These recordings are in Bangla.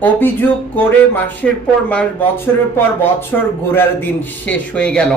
অভিযোগ করে মাসের পর মাস, বছরের পর বছর ঘোরার দিন শেষ হয়ে গেল।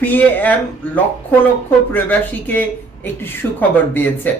পিএম লক্ষ লক্ষ প্রবাসীকে একটি সুখবর দিয়েছে।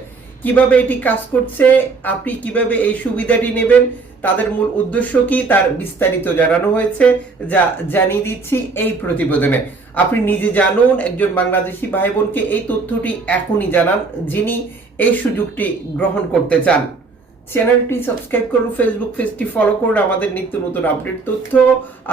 কীভাবে এটি কাজ করছে, আপনি কীভাবে এই সুবিধাটি নেবেন, তাদের মূল উদ্দেশ্য কি, তার বিস্তারিত জানানো হয়েছে, যা জানিয়ে দিচ্ছি এই প্রতিবেদনে। আপনি নিজে জানুন, একজন বাংলাদেশি ভাই বোনকে এই তথ্যটি এখনই জানান যিনি এই সুযোগটি গ্রহণ করতে চান। চ্যানেলটি সাবস্ক্রাইব করুন ফেসবুক পেজটি ফলো করুন, আমাদের নিত্য নতুন আপডেট তথ্য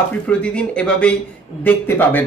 আপনি প্রতিদিন এভাবেই দেখতে পাবেন।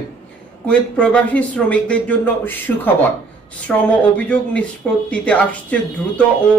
কুয়েত প্রবাসী শ্রমিকদের জন্য সুখবর, শ্রম অভিযোগ নিষ্পত্তিতে আসছে দ্রুত ও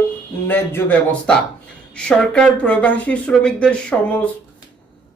ন্যায্য ব্যবস্থা। সরকার প্রবাসী শ্রমিকদের সম,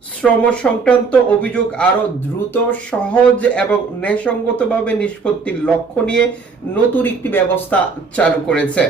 শ্রম সংক্রান্ত অভিযোগ আরও দ্রুত, সহজ এবং ন্যায়সঙ্গতভাবে নিষ্পত্তির লক্ষ্য নিয়ে নতুন একটি ব্যবস্থা চালু করেছে।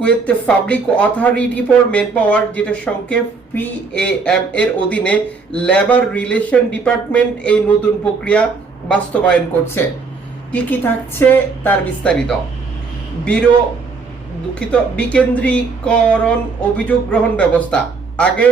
Kuwait public authority for man power যেটা সংক্ষেপ পিএএম এর অধীনে লেবার রিলেশন ডিপার্টমেন্ট এই নতুন প্রক্রিয়া বাস্তবায়ন করছে। কি কি থাকছে তার বিস্তারিত। বিরো দুঃখিত, বিকেন্দ্রীকরণ অভিযোগ গ্রহণ ব্যবস্থা। আগে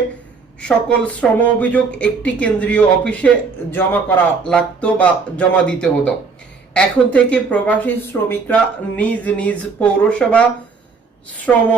সকল শ্রম অভিযোগ একটি কেন্দ্রীয় অফিসে জমা করা লাগতো বা জমা দিতে হতো। এখন থেকে প্রবাসী শ্রমিকরা নিজ নিজ পৌরসভা শ্রম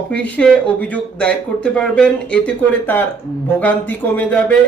অফিসে অভিযোগ দায়ের করতে পারবেন। এতে করে তার ভোগান্তি কমে যাবে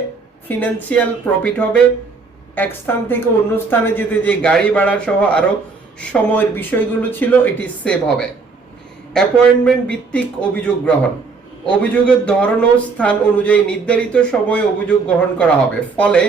ফিনান্সিয়াল প্রফিট হবে। এক স্থান থেকে অন্য স্থানে যেতে যে গাড়ি ভাড়া সহ আরও সময়ের বিষয়গুলো ছিল, এটি সেভ হবে। অ্যাপয়েন্টমেন্ট ভিত্তিক অভিযোগ গ্রহণ। অভিযোগের ধরন ও স্থান অনুযায়ী নির্ধারিত সময়ে অভিযোগ গ্রহণ করা হবে। ফলে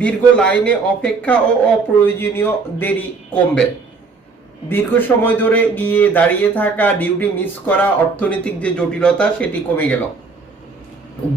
দীর্ঘ লাইনে অপেক্ষা ও অপ্রয়োজনীয় দেরি কমবে। দীর্ঘ সময় ধরে গিয়ে দাঁড়িয়ে থাকা ডিউটি মিস করা অর্থনৈতিক যে জটিলতা, সেটি কমে গেল।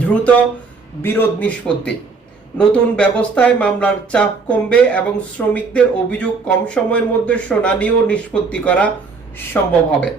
দ্রুত বিরোধ নিষ্পত্তি। নতুন ব্যবস্থায় মামলার চাপ কমবে এবং শ্রমিকদের অভিযোগ কম সময়ের মধ্যে শুনানি ও নিষ্পত্তি করা সম্ভব হবে।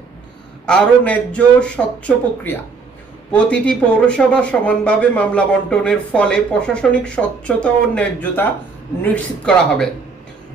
আরও ন্যায্য, স্বচ্ছ প্রক্রিয়া। প্রতিটি পৌরসভা সমানভাবে মামলা বন্টনের ফলে প্রশাসনিক স্বচ্ছতা ও ন্যায্যতা নিশ্চিত করা হবে।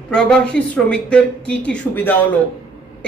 প্রবাসী শ্রমিকদের কি কি সুবিধা হলো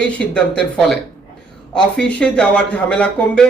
এই সিদ্ধান্তের ফলে? অফিসে যাওয়ার ঝামেলা কমবে,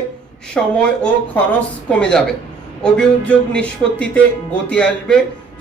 সময় ও খরচ কমে যাবে। অভিযোগ নিষ্পত্তিতে গতি আসবে,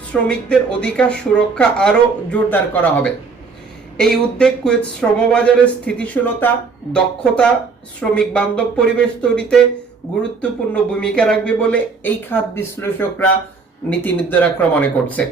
শ্রমিকদের অধিকার সুরক্ষা আরও জোরদার করা হবে। এই উদ্যোগ কুয়েত শ্রমবাজারের স্থিতিশীলতা, দক্ষতা, শ্রমিক বান্ধব পরিবেশ তৈরিতে গুরুত্বপূর্ণ ভূমিকা রাখবে বলে এই খাত বিশ্লেষকরা নীতি নির্ধারকরা মনে করছে।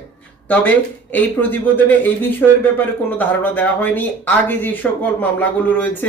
তবে এই প্রতিবেদনে এই বিষয়ের ব্যাপারে কোনো ধারণা দেওয়া হয়নি। আগে যে সকল মামলাগুলো রয়েছে,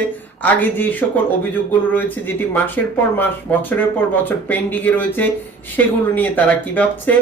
আগে যে সকল অভিযোগগুলো রয়েছে, যেটি মাসের পর মাস, বছরের পর বছর পেন্ডিংয়ে রয়েছে, সেগুলো নিয়ে তারা কি ভাবছে?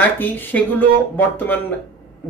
নাকি সেগুলো বর্তমান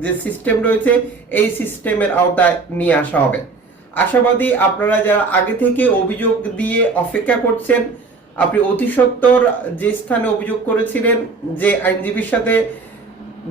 যে সিস্টেম রয়েছে, এই সিস্টেমের আওতায় নিয়ে আসা হবে? আশাবাদী আপনারা যারা আগে থেকে অভিযোগ দিয়ে অপেক্ষা করছেন, আপনি অতি সত্বর যে স্থানে অভিযোগ করেছিলেন যে আইনজীবীর সাথে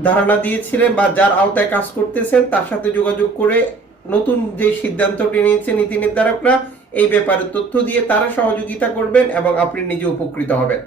ধারণা দিয়েছিলেন বা যার আওতায় কাজ করতেছেন, তার সাথে যোগাযোগ করে নতুন যে সিদ্ধান্তটি নিয়েছে নীতি নির্ধারকরা, এই ব্যাপারে তথ্য দিয়ে তারা সহযোগিতা করবেন এবং আপনি নিজে উপকৃত হবেন।